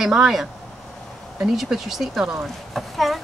Hey, Maya, I need you to put your seatbelt on. Okay.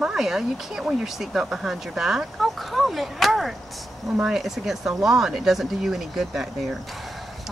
Maya, you can't wear your seatbelt behind your back. Oh, come, it hurts. Well, Maya, it's against the law and it doesn't do you any good back there.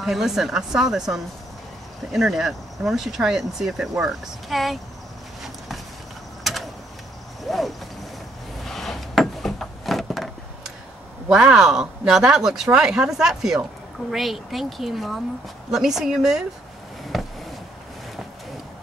Hey, listen, I saw this on the internet. Why don't you try it and see if it works? Okay. Wow, now that looks right. How does that feel? Great. Thank you, Mama. Let me see you move.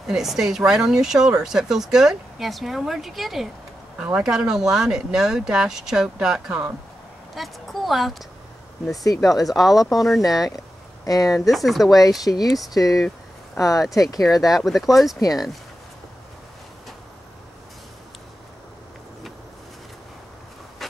And it stays right on your shoulder, so it feels good? Yes, ma'am. Where'd you get it? Oh, I got it online at no-choke.com. That's cool out. And the seatbelt is all up on her neck. And this is the way she used to uh, take care of that with a clothespin.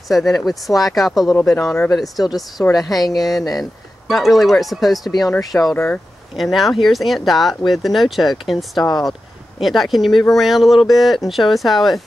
So then it would slack up a little bit on her, but it's still just sort of hanging and not really where it's supposed to be on her shoulder. And now here's Aunt Dot with the no choke installed. Aunt Dot, can you move around a little bit and show us how it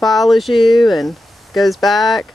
follows you and goes back?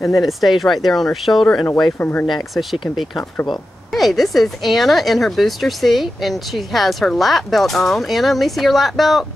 And then it stays right there on her shoulder and away from her neck so she can be comfortable. Hey, this is Anna in her booster seat and she has her lap belt on. Anna, let me see your lap belt.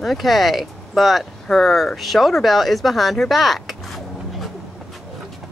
Okay, but her shoulder belt is behind her back.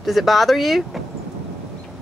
Does it bother you?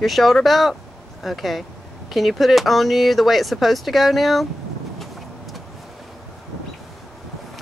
Your shoulder belt? Okay. Can you put it on you the way it's supposed to go now?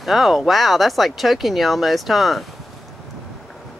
Oh, wow, that's like choking you almost, huh?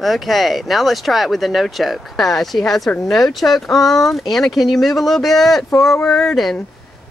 Okay, now let's try it with the no choke. Uh, she has her no choke on. Anna, can you move a little bit forward and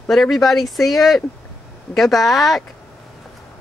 let everybody see it? Go back.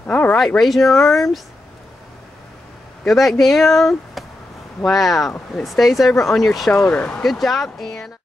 All right, raise your arms. Go back down. Wow, and it stays over on your shoulder. Good job, Anna.